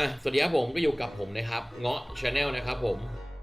อะสวัสดีครับผมก็อยู่กับผมนะครับ เงาะชาแนลนะครับผม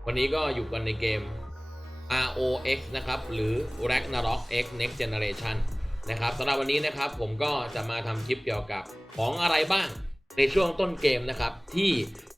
วันนี้ก็อยู่กันในเกม ROX นะครับ หรือ Ragnarok X Next Generation นะครับสำหรับวันนี้นะครับผมก็จะมาทำคลิปเกี่ยวกับของอะไรบ้างในช่วงต้นเกมนะครับ ที่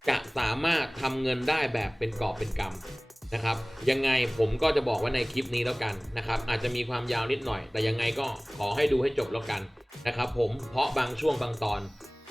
จะสามารถทำเงินได้แบบเป็นกอบเป็นกำนะครับ ยังไงผมก็จะบอกไว่าในคลิปนี้แล้วกันนะครับ อาจจะมีความยาวนิดหน่อย แต่ยังไงก็ขอให้ดูให้จบแล้วกันนะครับ ผมเพราะบางช่วงบางตอน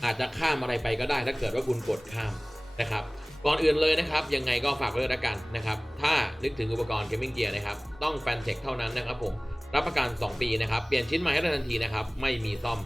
อาจจะข้ามอะไรไปก็ได้ถ้าเกิดว่าคุณกดข้ามนะครับก่อนอื่นเลยนะครับ ยังไงก็ฝากไว้ด้วยกันนะครับ ถ้านึกถึงอุปกรณ์เกมมิ่งเกียร์นะครับ ต้องแฟนเทคเท่านั้นนะครับผม รับประกัน 2 ปีนะครับ เปลี่ยนชิ้นใหม่ให้ทันทีนะครับ ไม่มีซ่อม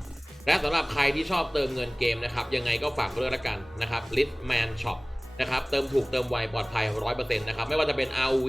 และสำหรับใครที่ชอบเติมเงินเกมนะครับ ยังไงก็ฝากไว้ด้วยกันนะครับ Litman Shop นะครับ เติมถูกเติมไวปลอดภัย 100%นะครับ ไม่ว่าจะเป็น ROV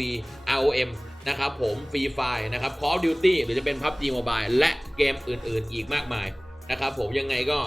ROM นะครับผม Free Fire นะครับ Call of Duty หรือจะเป็น PUBG Mobile และเกมอื่น ๆ อีกมากมายนะครับผมยังไงก็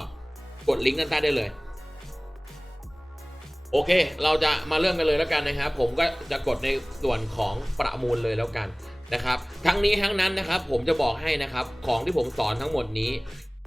กดลิงก์ด้านใต้ได้เลย โอเค เราจะมาเริ่มกันเลยแล้วกันนะครับ ผมก็จะกดในส่วนของประมูลเลยแล้วกันนะครับ ทั้งนี้ทั้งนั้นนะครับ ผมจะบอกให้นะครับ ของที่ผมสอนทั้งหมดนี้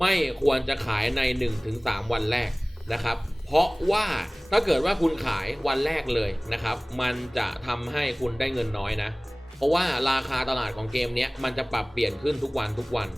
ไม่ควรจะขายใน 1-3 วันแรกนะครับเพราะว่าถ้าเกิดว่าคุณขายวันแรกเลยนะครับ มันจะทำให้คุณได้เงินน้อยนะ เพราะว่าราคาตลาดของเกมนี้มันจะปรับเปลี่ยนขึ้นทุกวันทุกวัน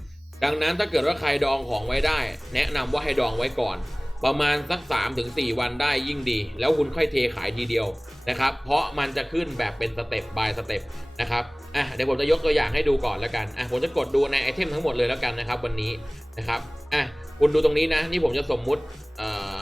ดังนั้นถ้าเกิดว่าใครดองของไว้ได้ แนะนำว่าให้ดองไว้ก่อน ประมาณสัก 3-4 วันได้ยิ่งดี แล้วคุณค่อยเทขายทีเดียวนะครับ เพราะมันจะขึ้นแบบเป็นสเต็ป by สเต็ปนะครับอะเดี๋ยวผมจะยกตัวอย่างให้ดูก่อนแล้วกันอะผมจะกดดูในไอเทมทั้งหมดเลยแล้วกันนะครับ วันนี้นะครับอะคุณดูตรงนี้นะ นี่ผมจะสมมุติเอ่อ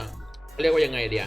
เรียกว่ายังไงเดีย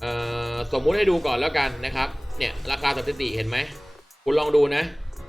เอ่อสมมุติให้ดูก่อนแล้วกันนะครับ เนี่ยราคาสถิติเห็นไหม คุณลองดูนะ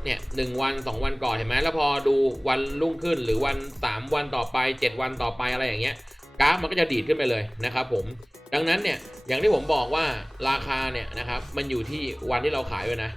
เนี่ยหนึ่งวันสองวันก่อนเห็นไหมแล้วพอดูวันรุ่งขึ้นหรือวันสามวันต่อไปเจ็ดวันต่อไปอะไรอย่างเงี้ยกราฟมันก็จะดีดขึ้นไปเลยนะครับผมดังนั้นเนี่ยอย่างที่ผมบอกว่าราคาเนี่ยนะครับมันอยู่ที่วันที่เราขายไว้นะ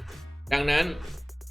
ดังนั้น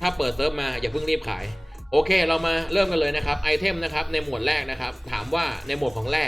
ถ้าเปิดเซิร์ฟมาอย่าเพิ่งรีบขาย โอเคเรามาเริ่มกันเลยนะครับไอเทมนะครับในหมวดแรกนะครับถามว่าในหมวดของแร่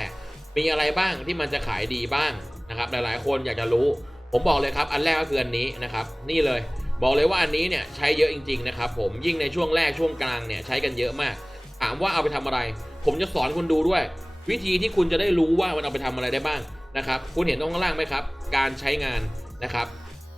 มีอะไรบ้างที่มันจะขายดีบ้างนะครับหลายๆ คนอยากจะรู้ ผมบอกเลยครับอันแรกก็คืออันนี้นะครับนี่เลย บอกเลยว่าอันนี้เนี่ยใช้เยอะจริงๆนะครับผมยิ่งในช่วงแรกช่วงกลางเนี่ยใช้กันเยอะมาก ถามว่าเอาไปทำอะไร ผมจะสอนคุณดูด้วย วิธีที่คุณจะได้รู้ว่ามันเอาไปทำอะไรได้บ้างนะครับคุณเห็นตรงข้างล่างไหมครับ การใช้งานนะครับ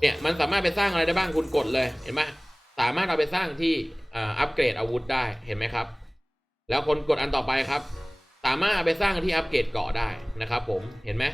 เนี่ยมันสามารถไปสร้างอะไรได้บ้างคุณกดเลยเห็นไหมสามารถเอาไปสร้างที่อัปเกรดอาวุธได้เห็นไหมครับ แล้วคนกดอันต่อไปครับ สามารถเอาไปสร้างที่อัปเกรดเกาะได้นะครับ ผมเห็นไหม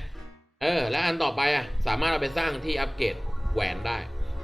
เออ และอันต่อไปอะสามารถเอาไปสร้างที่อัปเกรดแหวนได้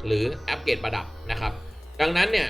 หรืออัปเกรดประดับนะครับ ดังนั้นเนี่ย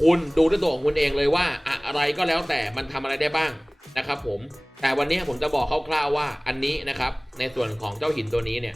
คุณดูด้วยตัวของคุณเองเลยว่าอะไรก็แล้วแต่มันทำอะไรได้บ้างนะครับผมแต่วันนี้ผมจะบอกคร่าวๆว่าอันนี้นะครับในส่วนของเจ้าหินตัวนี้เนี่ย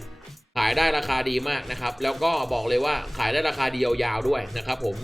ขายได้ราคาดีมากนะครับ แล้วก็บอกเลยว่าขายได้ราคาเดียวยาวด้วยนะครับผม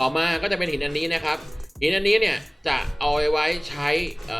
ต่อมาก็จะเป็นหินอันนี้นะครับ หินอันนี้เนี่ยจะเอาไว้ใช้เ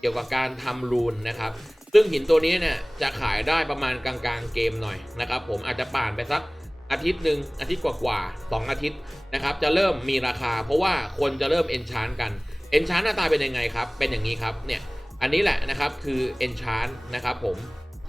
เกี่ยวกับการทำรูนนะครับ ซึ่งหินตัวนี้เนี่ยจะขายได้ประมาณกลางๆเกมหน่อยนะครับ ผมอาจจะป่านไปสัก อาทิตย์หนึ่งอาทิตย์กว่าๆสองอาทิตย์นะครับจะเริ่มมีราคา เพราะว่าคนจะเริ่มเอนชานกันเอนชานหน้าตาเป็นยังไงครับ เป็นอย่างนี้ครับเนี่ยอันนี้แหละนะครับคือเอนชานนะครับผม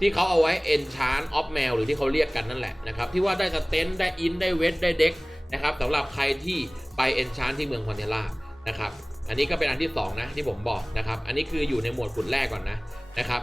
ที่เขาเอาไว้ enchant of mail หรือที่เขาเรียกกันนั่นแหละนะครับที่ว่าได้สเตนได้อินได้เวทได้เด็กนะครับสำหรับใครที่ไป enchant ที่เมืองคอนเทล่านะครับอันนี้ก็เป็นอันที่ 2 นะที่ผมบอกนะครับอันนี้คืออยู่ในหมวดขุดแรกก่อนนะนะครับ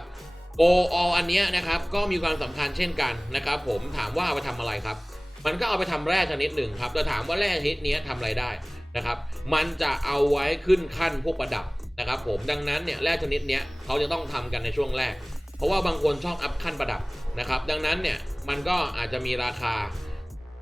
โอออันเนี้ยนะครับก็มีความสำคัญเช่นกันนะครับผมถามว่าเอาไปทำอะไรครับ มันก็เอาไปทำแร่ชนิดหนึ่งครับแต่ถามว่าแร่ชนิดนี้ทำอะไรได้นะครับมันจะเอาไว้ขึ้นขั้นพวกประดับนะครับผมดังนั้นเนี่ยแร่ชนิดนี้เขาจะต้องทำกันในช่วงแรก เพราะว่าบางคนชอบอัพขั้นประดับนะครับดังนั้นเนี่ยมันก็อาจจะมีราคา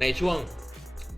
ในช่วง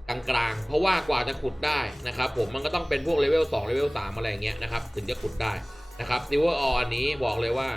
กลางๆ เพราะว่ากว่าจะขุดได้นะครับผมมันก็ต้องเป็นพวกเลเวล2เลเวล3อะไรเงี้ยนะครับถึงจะขุดได้นะครับซิลเวอร์ออันนี้บอกเลยว่า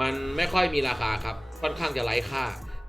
มันไม่ค่อยมีราคาครับค่อนข้างจะไร้ค่า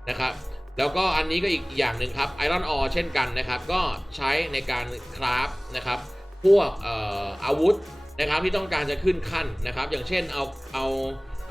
นะครับ แล้วก็อันนี้ก็อีกอย่างหนึ่งครับไอรอนออเช่นกันนะครับ ก็ใช้ในการคราฟนะครับพวกอออาวุธนะครับที่ต้องการจะขึ้นขั้นนะครับ อย่างเช่นเอาเอา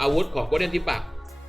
อาวุธของโกลเด้นทิปัก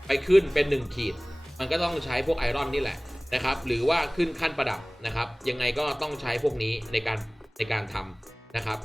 ไปขึ้นเป็น 1 ขีด มันก็ต้องใช้พวกไอรอนนี่แหละนะครับ หรือว่าขึ้นขั้นประดับนะครับ ยังไงก็ต้องใช้พวกนี้ในการในการทำนะครับ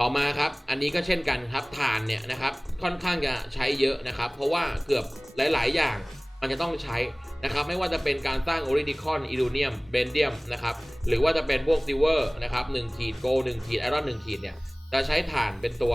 ต่อมาครับอันนี้ก็เช่นกันครับฐานเนี่ยนะครับค่อนข้างจะใช้เยอะนะครับ เพราะว่าเกือบหลาย ๆ อย่างมันจะต้องใช้ นะครับไม่ว่าจะเป็นการสร้างโอริดิคอนอิรูเนียมเบนเดียมนะครับหรือว่าจะเป็นพวกซิเวอร์นะครับหนึ่งขีดโกหนึ่งขีดไอรอนหนึ่งขีดเนี่ยจะใช้ฐานเป็นตัว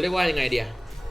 เรียกว่ายังไงเดีย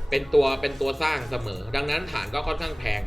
เป็นตัวเป็นตัวสร้างเสมอ ดังนั้นฐานก็ค่อนข้างแพง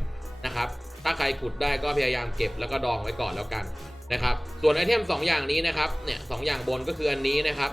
นะครับถ้าใครขุดได้ก็พยายามเก็บแล้วก็ดองไว้ก่อนแล้วกันนะครับส่วนไอเทม2อย่างนี้นะครับเนี่ยสองอย่างบนก็คืออันนี้นะครับ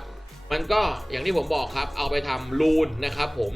มันก็อย่างที่ผมบอกครับเอาไปทำรูนนะครับผม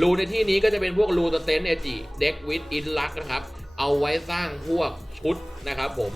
รูนในที่นี้ก็จะเป็นพวกรูนสเตนเอจิเด็กวิดอินลักนะครับ เอาไว้สร้างพวกชุดนะครับผม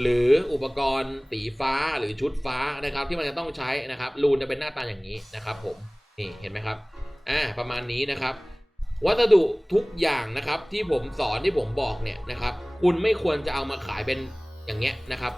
หรืออุปกรณ์สีฟ้าหรือชุดฟ้านะครับที่มันจะต้องใช้นะครับรูนจะเป็นหน้าตาอย่างนี้นะครับผมนี่เห็นไหมครับอ่าประมาณนี้นะครับวัสดุทุกอย่างนะครับที่ผมสอนที่ผมบอกเนี่ยนะครับ คุณไม่ควรจะเอามาขายเป็นอย่างเงี้ยนะครับ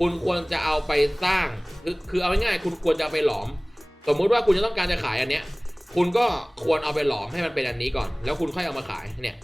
คุณควรจะเอาไปสร้างคือคือเอาง่ายๆคุณควรจะไปหลอม สมมุติว่าคุณจะต้องการจะขายอันเนี้ย คุณก็ควรเอาไปหลอมให้มันเป็นอันนี้ก่อน แล้วคุณค่อยเอามาขายเนี่ย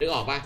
นึกออกปะ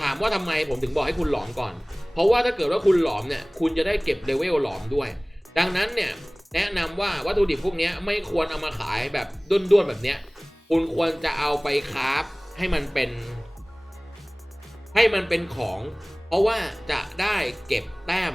ถามว่าทำไมผมถึงบอกให้คุณหลอมก่อน เพราะว่าถ้าเกิดว่าคุณหลอมเนี่ยคุณจะได้เก็บเลเวลหลอมด้วย ดังนั้นเนี่ยแนะนำว่าวัตถุดิบพวกนี้ไม่ควรเอามาขายแบบด้วนๆแบบเนี้ย คุณควรจะเอาไปคราฟให้มันเป็น ให้มันเป็นของ เพราะว่าจะได้เก็บแต้ม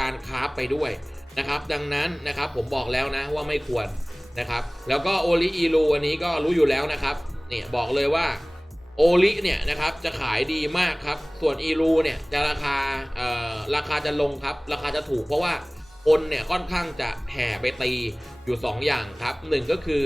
การคราฟไปด้วยนะครับ ดังนั้นนะครับผมบอกแล้วนะว่าไม่ควรนะครับ แล้วก็โอลิอีรูอันนี้ก็รู้อยู่แล้วนะครับเนี่ยบอกเลยว่า โอลิเนี่ยนะครับจะขายดีมากครับ ส่วนอีรูเนี่ยจะราคาเอ่อราคาจะลงครับ ราคาจะถูกเพราะว่าคนเนี่ยค่อนข้างจะแห่ไปตีอยู่ 2 อย่างครับหนึ่งก็คือ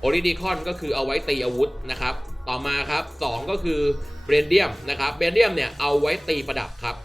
โอลิดิคอนก็คือเอาไว้ตีอาวุธนะครับ ต่อมาครับสองก็คือเบรนเดียมนะครับเบรนเดียมเนี่ยเอาไว้ตีประดับครับ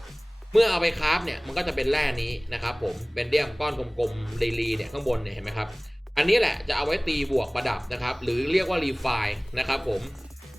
เมื่อเอาไปคราฟเนี่ยมันก็จะเป็นแร่นี้นะครับผมเบนเดียมก้อนกลมๆลีๆเนี่ยข้างบนเนี่ยเห็นไหมครับอันนี้แหละจะเอาไว้ตีบวกประดับนะครับหรือเรียกว่ารีไฟนะครับผม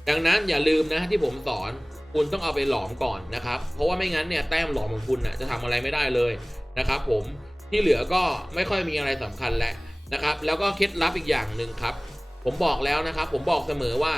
ดังนั้นอย่าลืมนะที่ผมสอนคุณต้องเอาไปหลอมก่อนนะครับ เพราะว่าไม่งั้นเนี่ยแต้มหลอมของคุณน่ะจะทำอะไรไม่ได้เลยนะครับผมที่เหลือก็ไม่ค่อยมีอะไรสำคัญแล้วนะครับ แล้วก็เคล็ดลับอีกอย่างหนึ่งครับ ผมบอกแล้วนะครับ ผมบอกเสมอว่า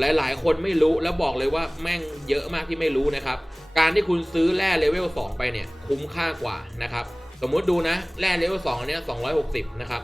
หลาย ๆ คนไม่รู้แล้วบอกเลยว่าแม่งเยอะมากที่ไม่รู้นะครับ การที่คุณซื้อแร่เลเวล2ไปเนี่ยคุ้มค่ากว่านะครับ สมมุติดูนะแร่เลเวล2อันเนี้ย260นะครับ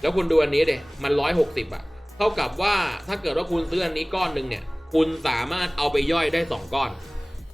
แล้วคุณดูอันนี้เด็มัน 160อะเท่ากับว่าถ้าเกิดว่าคุณซื้ออันนี้ก้อนหนึ่งเนี่ย คุณสามารถเอาไปย่อยได้ 2 ก้อน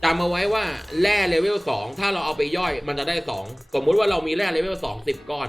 จำเอาไว้ว่าแร่เลเวล2ถ้าเราเอาไปย่อยมันจะได้ 2 สมมุติว่าเรามีแร่เลเวล2 10 ก้อน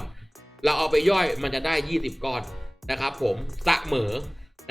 เราเอาไปย่อยมันจะได้ 20 ก้อนนะครับ ผมสะเสมอ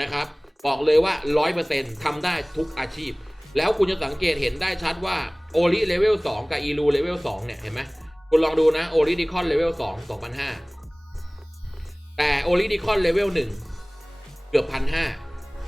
นะครับ บอกเลยว่า 100%ทำได้ทุกอาชีพ แล้วคุณจะสังเกตเห็นได้ชัดว่าโอลิเลเวล2กับอีลูเลเวล2เนี่ยเห็นไหมคุณลองดูนะโอลิดิคอนเลเวล2 2,500แต่โอลิดิคอนเลเวล1เกือบพันห้า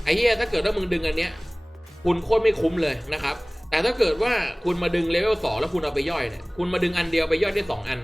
ไอ้เหี้ยถ้าเกิดว่ามึงดึงอันเนี้ย คุณโคตรไม่คุ้มเลยนะครับ แต่ถ้าเกิดว่าคุณมาดึงเลเวล2แล้วคุณเอาไปย่อยเนี่ยคุณมาดึงอันเดียวไปย่อยได้2อัน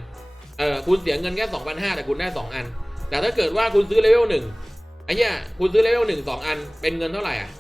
เออคุณเสียเงินแค่2,500แต่คุณได้2อัน แต่ถ้าเกิดว่าคุณซื้อเลเวล1ไอ้เหี้ยคุณซื้อเลเวล1 2อันเป็นเงินเท่าไหร่อะ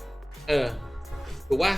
เออถูกป่ะ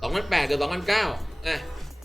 สองพันแปดกับสองพันเก้าอะ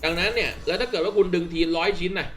ดังนั้นเนี่ยแล้วถ้าเกิดว่าคุณดึงทีร้อยชิ้นน่ะ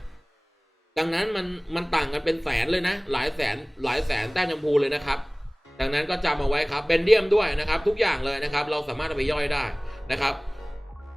ดังนั้นมันมันต่างกันเป็นแสนเลยนะ หลายแสนหลายแสนแต้มชมพูเลยนะครับ ดังนั้นก็จำเอาไว้ครับเบนเดียมด้วยนะครับ ทุกอย่างเลยนะครับ เราสามารถเอาไปย่อยได้นะครับ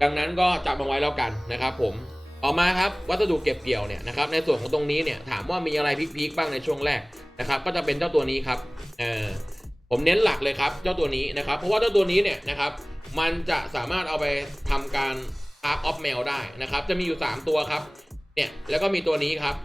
ดังนั้นก็จำเอาไว้แล้วกันนะครับ ผมต่อมาครับวัสดุเก็บเกี่ยวเนี่ยนะครับในส่วนของตรงนี้เนี่ยถามว่ามีอะไรพีคๆบ้างในช่วงแรกนะครับก็จะเป็นเจ้าตัวนี้ครับเออผมเน้นหลักเลยครับเจ้าตัวนี้นะครับ เพราะว่าเจ้าตัวนี้เนี่ยนะครับมันจะสามารถเอาไปทำการคาร์ออฟเมลได้นะครับ จะมีอยู่ 3 ตัวครับเนี่ยแล้วก็มีตัวนี้ครับ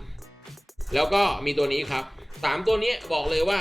แล้วก็มีตัวนี้ครับ 3 ตัวนี้บอกเลยว่า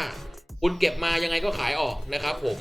คุณเก็บมายังไงก็ขายออกนะครับผม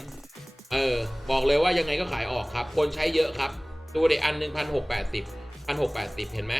เออ บอกเลยว่ายังไงก็ขายออกครับ คนใช้เยอะครับ ตัวเด็กอันหนึ่งพันหกแปดสิบพันหกแปดสิบเห็นไหม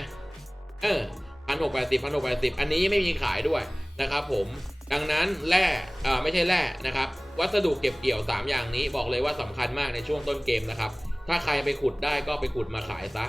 เออพันหกแปดสิบพันหกแปดสิบอันนี้ไม่มีขายด้วยนะครับผม ดังนั้นแร่เอ่อไม่ใช่แร่นะครับ วัสดุเก็บเกี่ยว 3 อย่างนี้ บอกเลยว่าสำคัญมากในช่วงต้นเกมนะครับ ถ้าใครไปขุดได้ก็ไปขุดมาขายซะ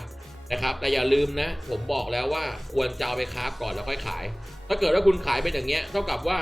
นะครับแต่อย่าลืมนะ ผมบอกแล้วว่าควรจะเอาไปคราฟก่อนแล้วค่อยขาย ถ้าเกิดว่าคุณขายเป็นอย่างเงี้ยเท่ากับว่า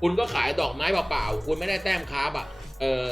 คุณก็ขายดอกไม้เปล่าๆ คุณไม่ได้แต้มคราฟอะ เออ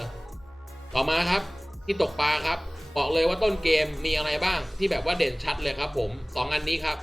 ต่อมาครับ ที่ตกปลาครับ บอกเลยว่าต้นเกมมีอะไรบ้างที่แบบว่าเด่นชัดเลยครับผมสองอันนี้ครับ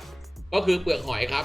ก็คือเปลือกหอยครับ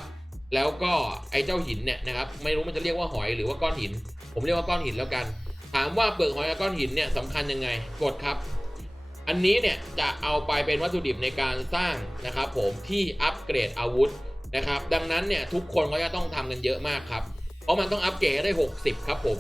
แล้วก็ไอ้เจ้าหินเนี่ยนะครับ ไม่รู้มันจะเรียกว่าหอยหรือว่าก้อนหิน ผมเรียกว่าก้อนหินแล้วกัน ถามว่าเปลือกหอยกับก้อนหินเนี่ยสำคัญยังไง กดครับ อันนี้เนี่ยจะเอาไปเป็นวัตถุดิบในการสร้างนะครับ ผมที่อัปเกรดอาวุธนะครับ ดังนั้นเนี่ยทุกคนก็จะต้องทำกันเยอะมากครับ เพราะมันต้องอัปเกรดให้ได้ 60 ครับผม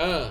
เออ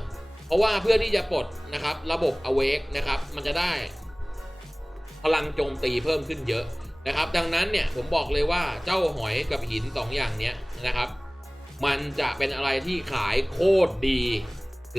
เพราะว่าเพื่อที่จะปลดนะครับ ระบบ awake นะครับ มันจะได้ พลังโจมตีเพิ่มขึ้นเยอะนะครับ ดังนั้นเนี่ยผมบอกเลยว่าเจ้าหอยกับหิน 2 อย่างเนี้ยนะครับ มันจะเป็นอะไรที่ขายโคตรดี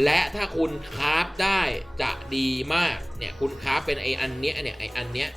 และถ้าคุณคราฟได้จะดีมาก เนี่ยคุณคราฟเป็นไออันเนี้ยเนี่ยไออันเนี้ย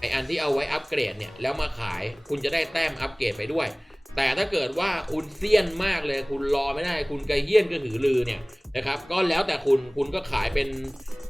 ไออันที่เอาไว้อัปเกรดเนี่ยแล้วมาขายคุณจะได้แต้มอัปเกรดไปด้วย แต่ถ้าเกิดว่าคุณเซียนมากเลยคุณรอไม่ได้คุณกระเฮี้ยนกระหือรือเนี่ยนะครับ ก็แล้วแต่คุณคุณก็ขายเป็น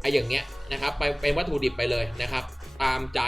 ไออย่างเงี้ยนะครับไปเป็นวัตถุดิบไปเลยนะครับ ตามใจ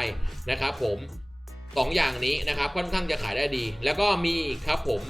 นะครับ ผมสองอย่างนี้นะครับ ค่อนข้างจะขายได้ดี แล้วก็มีครับผม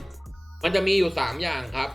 มันจะมีอยู่ 3 อย่างครับ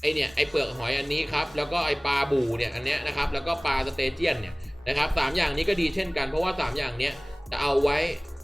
ไอเนี่ยไอเปลือกหอยอันนี้ครับแล้วก็ไอปลาบูเนี่ยอันเนี้ยนะครับ แล้วก็ปลาสเตเจียนเนี่ยนะครับสามอย่างนี้ก็ดีเช่นกัน เพราะว่า 3 อย่างเนี้ยจะเอาไว้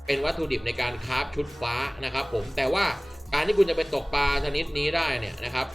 เป็นวัตถุดิบในการคราฟชุดฟ้านะครับ ผมแต่ว่า การที่คุณจะไปตกปลาชนิดนี้ได้เนี่ยนะครับ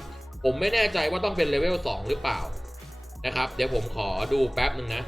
ผมไม่แน่ใจว่าต้องเป็นเลเวล2หรือเปล่านะครับ เดี๋ยวผมขอดูแป๊บหนึ่งนะ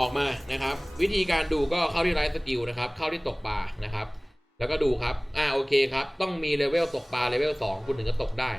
ออกมานะครับ วิธีการดูก็เข้าที่ไลฟ์สกิลนะครับ เข้าที่ตกปลานะครับ แล้วก็ดูครับอ่าโอเคครับ ต้องมีเลเวลตกปลาเลเวล2คุณถึงจะตกได้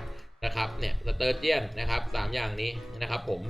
นะครับเนี่ยสเตอร์เจียนนะครับสามอย่างนี้นะครับผม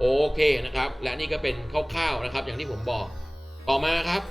โอเคนะครับ และนี่ก็เป็นคร่าวๆนะครับ อย่างที่ผมบอกต่อมาครับ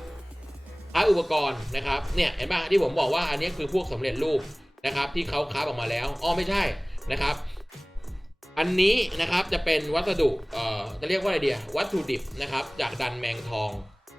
ท้าอุปกรณ์นะครับเนี่ยเห็นป่ะที่ผมบอกว่าอันนี้คือพวกสำเร็จรูปนะครับ ที่เขาคราออกมาแล้วอ๋อไม่ใช่นะครับ อันนี้นะครับจะเป็นวัสดุเอ่อจะเรียกว่าอะไรเดียวัตถุดิบนะครับ จากดันแมงทอง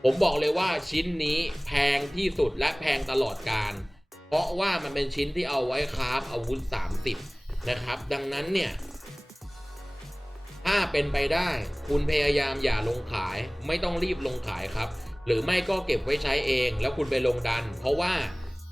ผมบอกเลยว่าชิ้นนี้แพงที่สุดและแพงตลอดการ เพราะว่ามันเป็นชิ้นที่เอาไว้คราฟอาวุธ 30 นะครับ ดังนั้นเนี่ยถ้าเป็นไปได้ คุณพยายามอย่าลงขาย ไม่ต้องรีบลงขายครับ หรือไม่ก็เก็บไว้ใช้เองแล้วคุณไปลงดัน เพราะว่า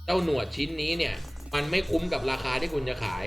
เจ้าหนวดชิ้นนี้เนี่ย มันไม่คุ้มกับราคาที่คุณจะขาย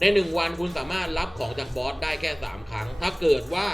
ในหนึ่งวันคุณสามารถรับของจากบอสได้แค่3ครั้ง ถ้าเกิดว่า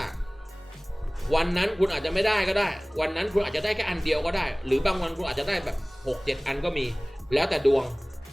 วันนั้นคุณอาจจะไม่ได้ก็ได้ วันนั้นคุณอาจจะได้แค่อันเดียวก็ได้ หรือบางวันคุณอาจจะได้แบบ6 7 อันก็มี แล้วแต่ดวง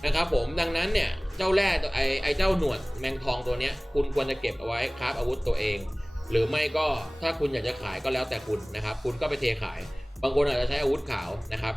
นะครับผม ดังนั้นเนี่ย เจ้าแร่ไอไอเจ้าหนวดแมงทองตัวเนี้ย คุณควรจะเก็บเอาไว้คราฟอาวุธตัวเอง หรือไม่ก็ถ้าคุณอยากจะขายก็แล้วแต่คุณนะครับ คุณก็ไปเทขาย บางคนอาจจะใช้อาวุธขาวนะครับ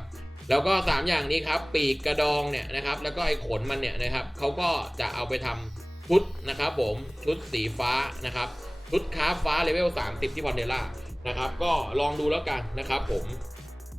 แล้วก็ 3 อย่างนี้ครับ ปีกกระดองเนี่ยนะครับ แล้วก็ไอ้ขนมันเนี่ยนะครับเขาก็จะเอาไปทำชุดนะครับผมชุดสีฟ้านะครับชุดคราฟฟ้าเลเวล 30 ที่พอนเดล่านะครับ ก็ลองดูแล้วกันนะครับผม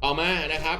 ต่อมานะครับ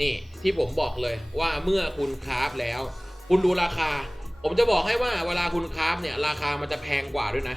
นี่ที่ผมบอกเลยว่าเมื่อคุณคราฟแล้ว คุณดูราคา ผมจะบอกให้ว่าเวลาคุณคราฟเนี่ยราคามันจะแพงกว่าด้วยนะ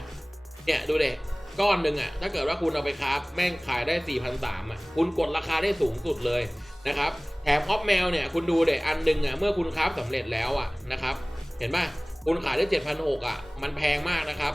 เนี่ยดูเด็ ก้อนหนึ่งอะ่ะถ้าเกิดว่าคุณเอาไปคราแม่งขายได้4 0 0 3อะคุณกดราคาได้สูงสุดเลยนะครับแถมออฟแมวเนี่ยคุณดูเด็อันหนึ่งอะเมื่อคุณคราฟสำเร็จแล้วอะนะครับเห็นป่ะคุณขายได้7,600อะมันแพงมากนะครับ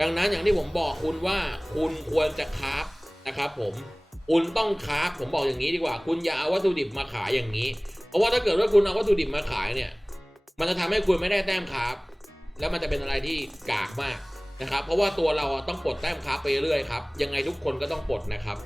ดังนั้นอย่างที่ผมบอกคุณว่าคุณควรจะคราฟนะครับผมคุณต้องคราผมบอกอย่างนี้ดีกว่า คุณอย่าเอาวัตถุดิบมาขายอย่างนี้ เพราะว่าถ้าเกิดว่าคุณเอาวัตถุดิบมาขายเนี่ย มันจะทำให้คุณไม่ได้แต้มคราฟแล้วมันจะเป็นอะไรที่กากมาก นะครับ เพราะว่าตัวเราต้องปลดแต้มคราไปเรื่อยครับ ยังไงทุกคนก็ต้องปลดนะครับ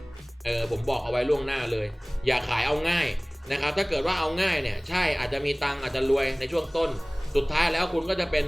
เออผมบอกเอาไว้ล่วงหน้าเลย อย่าขายเอาง่ายนะครับ ถ้าเกิดว่าเอาง่ายเนี่ย ใช่อาจจะมีตังค์อาจจะรวยในช่วงต้น สุดท้ายแล้วคุณก็จะเป็น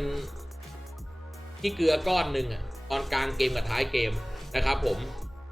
ที่เกลือก้อนหนึ่งอะตอนกลางเกมกับท้ายเกมนะครับ ผม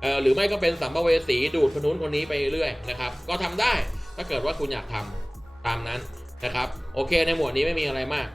เออหรือไม่ก็เป็นสัมภเวสีดูดคนนู้นคนนี้ไปเรื่อยนะครับ ก็ทำได้ถ้าเกิดว่าคุณอยากทำตามนั้นนะครับ โอเคในหมวดนี้ไม่มีอะไรมาก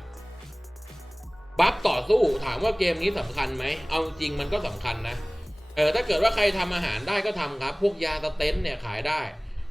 บัฟต่อสู้ถามว่าเกมนี้สำคัญไหม เอาจริงมันก็สำคัญนะ เออถ้าเกิดว่าใครทำอาหารได้ก็ทำครับ พวกยาสเตนเนี่ยขายได้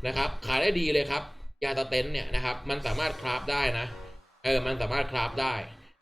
นะครับ ขายได้ดีเลยครับ ยาสเตนเนี่ยนะครับ มันสามารถคราฟได้นะ เออ มันสามารถคราฟได้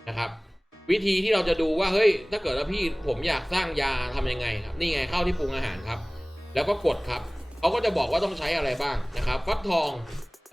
นะครับ วิธีที่เราจะดูว่าเฮ้ย ถ้าเกิดว่าพี่ผมอยากสร้างยาทำยังไงครับ นี่ไงเข้าที่ปรุงอาหารครับ แล้วก็กดครับเขาก็จะบอกว่าต้องใช้อะไรบ้างนะครับ ฟักทอง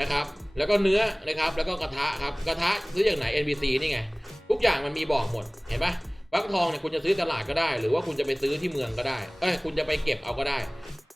นะครับ แล้วก็เนื้อนะครับ แล้วก็กระทะครับ กระทะซื้อจากไหน NPC นี่ไง ทุกอย่างมันมีบอกหมด เห็นปะฟักทองเนี่ยคุณจะซื้อตลาดก็ได้ หรือว่าคุณจะไปซื้อที่เมืองก็ได้ เอ้ยคุณจะไปเก็บเอาก็ได้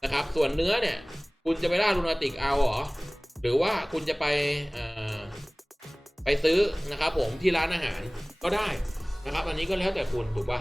นะครับ ส่วนเนื้อเนี่ย คุณจะไปล่าลูนาติกเอาหรอ หรือว่าคุณจะไปไปซื้อนะครับ ผมที่ร้านอาหารก็ได้นะครับ อันนี้ก็แล้วแต่คุณถูกปะ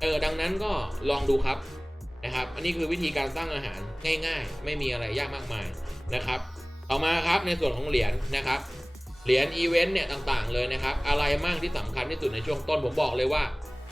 เออดังนั้นก็ลองดูครับนะครับ อันนี้คือวิธีการสร้างอาหารง่าย ๆ ไม่มีอะไรยากมากมายนะครับ ต่อมาครับในส่วนของเหรียญนะครับ เหรียญอีเวนต์เนี่ยต่างๆเลยนะครับ อะไรมั่งที่สำคัญที่สุดในช่วงต้นผมบอกเลยว่า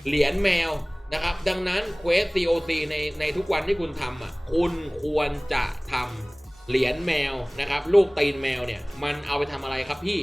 เหรียญแมวนะครับ ดังนั้นเควส COC ในในทุกวันที่คุณทำอะคุณควรจะทำเหรียญแมวนะครับลูกตีนแมวเนี่ยมันเอาไปทำอะไรครับพี่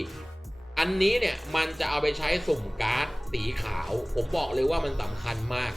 อันนี้เนี่ยมันจะเอาไปใช้สุ่มการ์ดสีขาว ผมบอกเลยว่ามันสำคัญมาก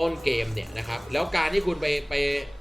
ต้นเกมเนี่ยนะครับแล้วการที่คุณไปไป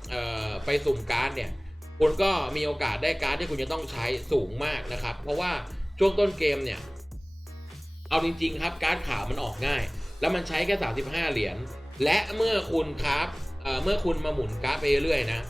เอ่อไปสุ่มการ์ดเนี่ยคุณก็มีโอกาสได้การ์ดที่คุณจะต้องใช้สูงมากนะครับ เพราะว่า ช่วงต้นเกมเนี่ย เอาจริง ๆ ครับ การ์ดขาวมันออกง่าย แล้วมันใช้แค่ 35 เหรียญ และเมื่อคุณครับเเมื่อคุณมาหมุนการ์ดไปเรื่อยๆนะ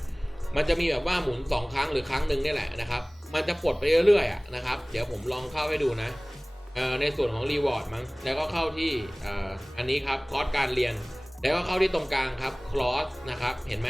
มันจะมีแบบว่าหมุน 2 ครั้งหรือครั้งหนึ่งนี่แหละนะครับ มันจะปลดไปเรื่อยๆนะครับ เดี๋ยวผมลองเข้าให้ดูนะ ในส่วนของรีวอร์ดมั้ง แล้วก็เข้าที่อออันนี้ครับคอร์สการเรียน แล้วก็เข้าที่ตรงกลางครับคลอสนะครับ เห็นไหม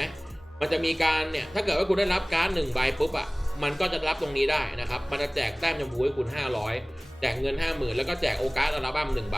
มันจะมีการเนี่ย ถ้าเกิดว่าคุณได้รับการ์ดหนึ่งใบปุ๊บอะ มันก็จะรับตรงนี้ได้นะครับ มันจะแจกแต้มชมพูให้คุณ 500 แจกเงิน 50,000 แล้วก็แจกโอกาสอัลบั้มหนึ่งใบ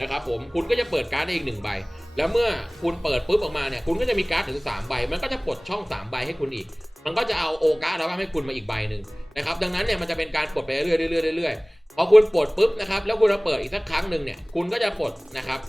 นะครับผม คุณก็จะเปิดการ์ดได้อีกหนึ่งใบ แล้วเมื่อคุณเปิดปุ๊บออกมาเนี่ย คุณก็จะมีการ์ดถึง 3 ใบ มันก็จะปลดช่อง 3 ใบให้คุณอีก มันก็จะเอาโอกาสอัลบั้มให้คุณมาอีกใบหนึ่งนะครับ ดังนั้นเนี่ยมันจะเป็นการปลดไปเรื่อยๆเรื่อยๆเรื่อยๆพอคุณปลดปุ๊บนะครับ แล้วคุณมาเปิดอีกสักครั้งหนึ่งเนี่ย คุณก็จะปลดนะครับ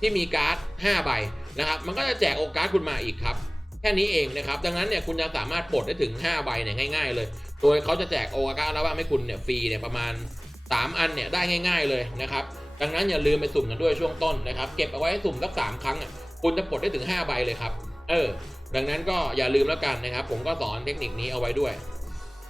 ที่มีการ์ด5ใบนะครับ มันก็จะแจกโอกาสคุณมาอีกครับ แค่นี้เองนะครับ ดังนั้นเนี่ยคุณจะสามารถปลดได้ถึง 5 ใบเนี่ยง่ายๆเลย โดยเขาจะแจกโอกาสแล้วว่าให้คุณเนี่ยฟรีเนี่ยประมาณ 3 อันเนี่ยได้ง่าย ๆเลยนะครับ ดังนั้นอย่าลืมไปสุ่มกันด้วยช่วงต้นนะครับ เก็บเอาไว้สุ่มสักสามครั้งอะคุณจะปลดได้ถึง 5 ใบเลยครับ เออ ดังนั้นก็อย่าลืมแล้วกันนะครับ ผมก็สอนเทคนิคนี้เอาไว้ด้วย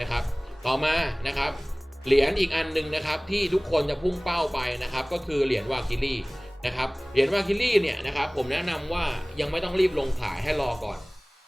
นะครับ ต่อมานะครับ เหรียญอีกอันหนึ่งนะครับที่ทุกคนจะพุ่งเป้าไปนะครับ ก็คือเหรียญวากิลี่นะครับ เหรียญวากิลี่เนี่ยนะครับผมแนะนำว่ายังไม่ต้องรีบลงขายให้รอก่อน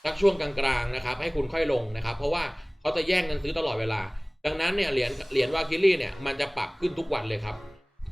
สักช่วงกลางๆนะครับ ให้คุณค่อยลงนะครับ เพราะว่าเขาจะแย่งกันซื้อตลอดเวลา ดังนั้นเนี่ยเหรียญเหรียญวากิลี่เนี่ยมันจะปรับขึ้นทุกวันเลยครับ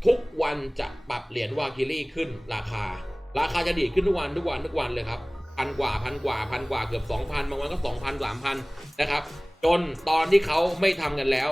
ทุกวันจะปรับเหรียญวากิลี่ขึ้นราคา ราคาจะดีขึ้นทุกวันทุกวันทุกวันเลยครับพันกว่าพันกว่าพันกว่าเกือบสองพันบางวันก็สองพันสามพันนะครับจนตอนที่เขาไม่ทำกันแล้ว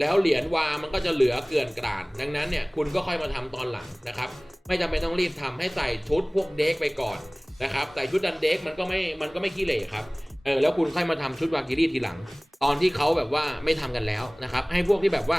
แล้วเหรียญวามันก็จะเหลือเกลื่อนกราด ดังนั้นเนี่ยคุณก็ค่อยมาทำตอนหลังนะครับ ไม่จำเป็นต้องรีบทำให้ใส่ชุดพวกเด็กไปก่อน นะครับใส่ชุดดันเด็กมันก็ไม่มันก็ไม่ขี้เหร่ครับเออแล้วคุณค่อยมาทำชุดวากิรี่ทีหลัง ตอนที่เขาแบบว่าไม่ทำกันแล้วนะครับ ให้พวกที่แบบว่า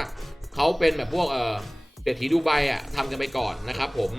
เขาเป็นแบบพวกเออเศรษฐีดูไบอะทำกันไปก่อนนะครับ ผม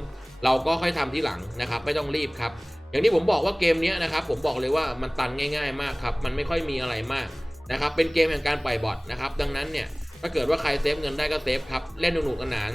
เราก็ค่อยทำทีหลังนะครับ ไม่ต้องรีบครับ อย่างที่ผมบอกว่าเกมนี้นะครับ ผมบอกเลยว่ามันตันง่าย ๆ มากครับ มันไม่ค่อยมีอะไรมากนะครับ เป็นเกมแห่งการปล่อยบอทนะครับ ดังนั้นเนี่ยถ้าเกิดว่าใครเซฟเงินได้ก็เซฟครับ เล่นหนุกๆหนาน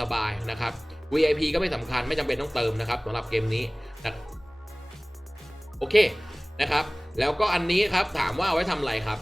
สบายๆนะครับ VIP ก็ไม่สำคัญไม่จำเป็นต้องเติมนะครับสำหรับเกมนี้ โอเคนะครับ แล้วก็อันนี้ครับถามว่าเอาไว้ทำอะไรครับ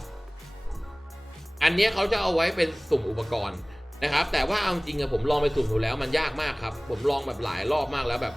อันนี้เขาจะเอาไว้เป็นสุ่มอุปกรณ์นะครับ แต่ว่าเอาจริงอะผมลองไปสุ่มดูแล้วมันยากมากครับ ผมลองแบบหลายรอบมากแล้วแบบ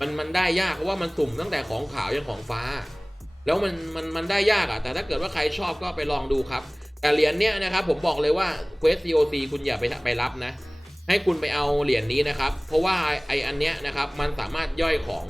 มันมันได้ยากเพราะว่ามันสุ่มตั้งแต่ของขาวยันของฟ้า แล้วมันมันมันได้ยากอะแต่ถ้าเกิดว่าใครชอบก็ไปลองดูครับแต่เหรียญเนี้ยนะครับผมบอกเลยว่า Quest COC คุณอย่าไปไปรับนะ ให้คุณไปเอาเหรียญนี้นะครับ เพราะว่าไออันเนี้ยนะครับมันสามารถย่อยของ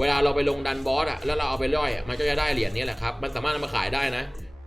เวลาเราไปลงดันบอสอะแล้วเราเอาไปย่อยอะมันก็จะได้เหรียญนี้แหละครับมันสามารถนำมาขายได้นะ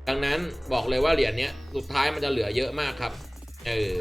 ดังนั้นบอกเลยว่าเหรียญนี้สุดท้ายมันจะเหลือเยอะมากครับเออ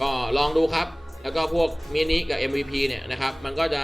ก็ลองดูครับ แล้วก็พวกมินิกับ MVP เนี่ยนะครับมันก็จะ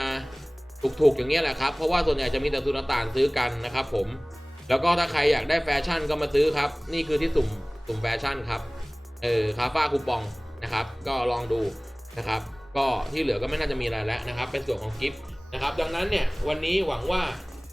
ถูกๆอย่างเงี้แหละครับเพราะว่าส่วนใหญ่จะมีแต่สุลต่านซื้อกันนะครับผมแล้วก็ถ้าใครอยากได้แฟชั่นก็มาซื้อครับ นี่คือที่สุ่มสุ่มแฟชั่นครับเออคาฟ้าคูปองนะครับ ก็ลองดูนะครับ ก็ที่เหลือก็ไม่น่าจะมีอะไรแล้วนะครับ เป็นส่วนของกิฟต์ นะครับ ดังนั้นเนี่ยวันนี้หวังว่า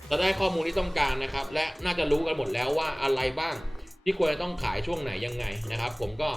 จะได้ข้อมูลที่ต้องการนะครับ และน่าจะรู้กันหมดแล้วว่าอะไรบ้างที่ควรจะต้องขายช่วงไหนยังไงนะครับ ผมก็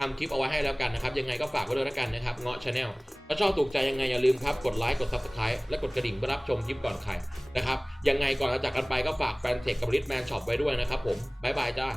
ทำคลิปเอาไว้ให้แล้วกันนะครับ ยังไงก็ฝากไว้ด้วยแล้วกันนะครับเงาะชาแนลถ้าชอบถูกใจยังไงอย่าลืมครับกดไลค์กด subscribe และกดกระดิ่งเพื่อรับชมคลิปก่อนใครนะครับยังไงก่อนจะจากกันไปก็ฝากแฟนเทคกับริทแมนช็อปไว้ด้วยนะครับผมบ๊ายบายจ้า